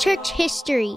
church history.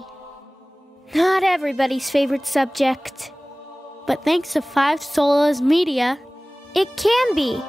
Not everybody's favorite subject. But thanks to Five Solas Media, it can be.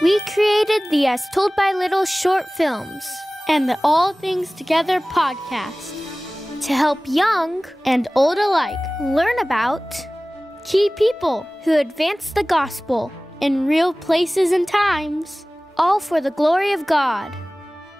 We created the As Told by Littles short films and the All Things Together podcast to help young and old alike learn about key people who advance the gospel in real places and times, all for the glory of God.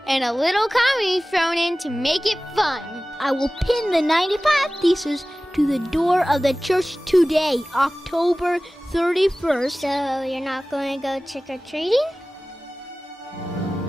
And a little comedy thrown in to make it fun. I will pin the 95 theses to the door of the church today, October 31st. So you're not going to go trick or treating?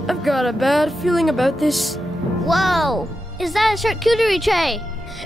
I've got a bad feeling about this. Whoa! Is that a charcuterie tray?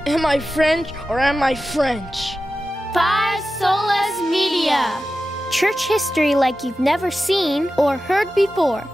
Am I French or am I French? Five Solas Media. Church history like you've never seen or heard before.